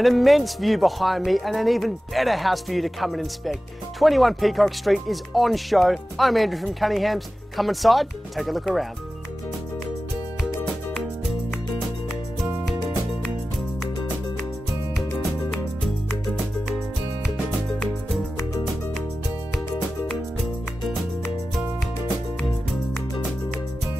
an immense view behind me, and an even better house for you to come and inspect. 21 Peacock Street is on show. I'm Andrew from Cunningham's. Come inside, take a look around.